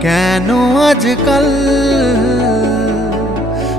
কেন আজকাল?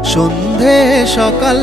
সন্ধে সকাল।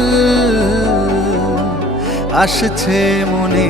আসছে মনে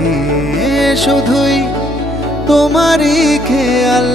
শুধুই তোমারই খেয়াল।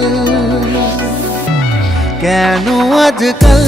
কেন আজকাল?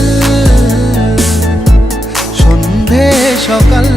সন্ধে সকাল।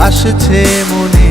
আসছে মনে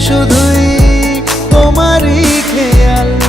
শুধুই তোমারই খেয়াল।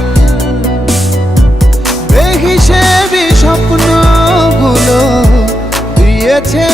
দিয়েছে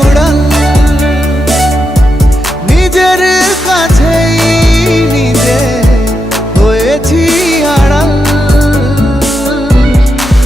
উড়াল। নিজের কাছেই নিজে হয়েছি আড়াল।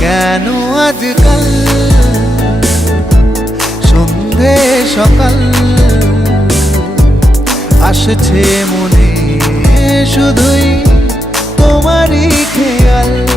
কেন আজকাল সন্ধে সকাল আসছে মনে শুধুই তোমারই খেয়াল?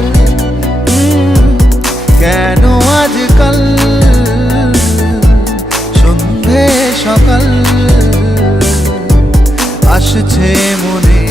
আসছে মনে।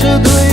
শুধুই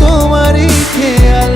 তোমারই খেয়াল।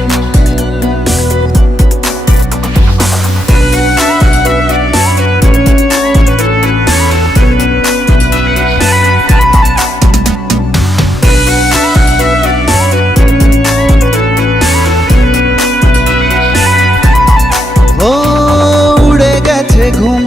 ঘুম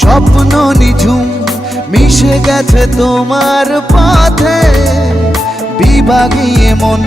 স্বপ্ন মিশে গেছে তোমার পথে। বিভাগীয় মন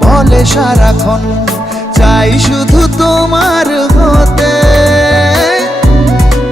বলে সারাক্ষণ, চাই শুধু তোমার হতে।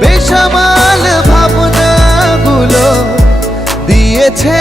বেসামাল ভাবনাগুলো দিয়েছে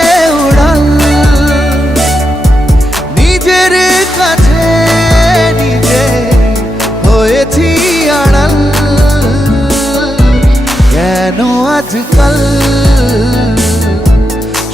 কেন আজকাল?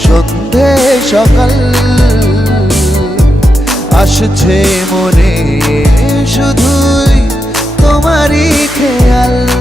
সন্ধে সকাল। আসছে মনে শুধুই তোমারই খেয়াল।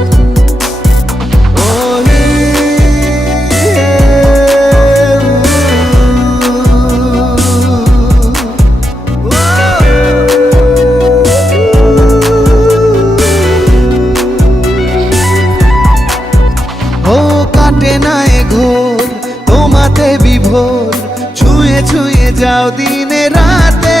কাটে না এ ঘোর, তোমাতে বিভোর। ছুঁয়ে ছুঁয়ে যাও দিনে রাতে,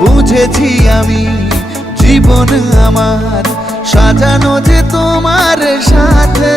বুঝেছি আমি জীবন আমার সাজানো যে তোমার সাথে।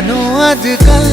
কেন আজকাল?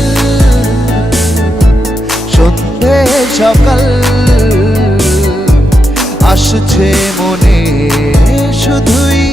সন্ধে সকাল। আসছে মনে শুধুই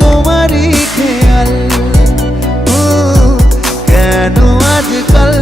তোমারই খেয়াল। কেন আজকাল?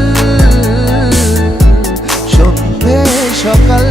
সন্ধে সকাল।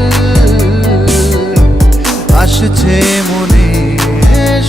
আসছে মনে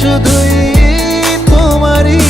শুধুই তোমারই